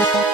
あ。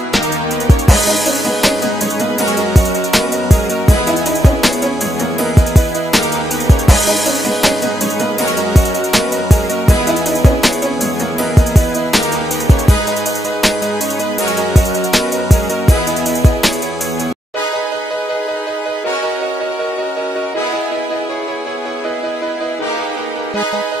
Thank